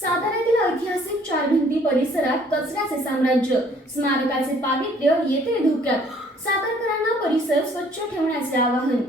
साताऱ्यातील ऐतिहासिक चारभिंती परिसरात कचऱ्याचे साम्राज्य स्मारकाचे पावित्र्य येते धोक्यात. सातारकरांना परिसर स्वच्छ ठेवण्याचे आवाहन.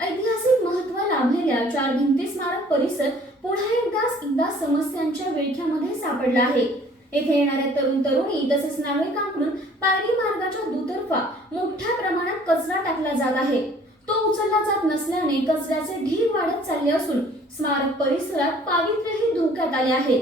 ऐतिहासिक महत्त्व लाभलेल्या चार भिंती स्मारक परिसर पुन्हा एकदा एकदा समस्यांच्या विळख्यामध्ये सापडला आहे. येथे येणाऱ्या तरुण तरुणी तसेच नागरिकांकडून पायरी मार्गाच्या दुतर्फा मोठ्या प्रमाणात कचरा टाकला जात आहे. तो उचलला जात नसल्याने कचऱ्याचे ढीग वाढत चालले असून स्मारक परिसरात पावित्र्यही धोक्यात आले आहे.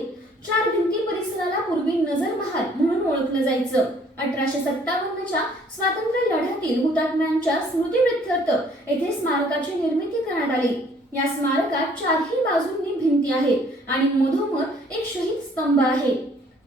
चार भिंती परिसराला पूर्वी नजर महाल म्हणून ओळखलं जायचं. अठराशे सत्तावन्नच्या स्वातंत्र्य लढ्यातील हुतात्म्यांच्या स्मृतीप्रित्यर्थ येथे स्मारकाची निर्मिती करण्यात आली. या स्मारकात चारही बाजूंनी भिंती आहेत आणि मधोमध एक शहीद स्तंभ आहे.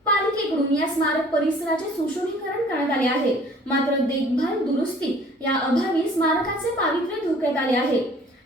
पालिकेकडून या स्मारक परिसराचे सुशोभीकरण करण्यात आले आहे. मात्र देखभाल दुरुस्ती या अभावी स्मारकाचे पावित्र्य धोक्यात आले आहे.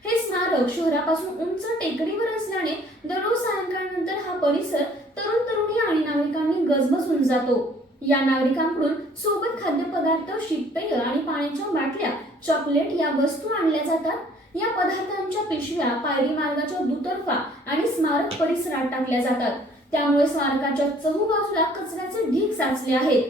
हे स्मारक शहरापासून उंच टेकडीवर असल्याने दररोज सायंकाळनंतर हा परिसर तरुण तरुणी आणि नागरिकांनी गजबजून जातो. या नागरिकांकडून सोबत खाद्यपदार्थ शीतपेय आणि पाण्याच्या बाटल्या चॉकलेट या वस्तू आणल्या जातात. या पदार्थांच्या पिशव्या पायरी मार्गाच्या दुतर्फा आणि स्मारक परिसरात टाकल्या जातात. त्यामुळे स्मारकाच्या चहूबाजूला कचऱ्याचे ढीग साचले आहेत.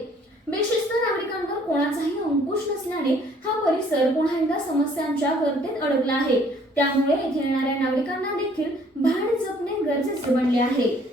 बेशिस्त नागरिकांवर कोणाचाही अंकुश नसल्याने हा परिसर पुन्हा एकदा समस्यांच्या गर्दीत अडकला आहे. त्यामुळे येथे येणाऱ्या नागरिकांना देखील भाड जपणे गरजेचे बनले आहे.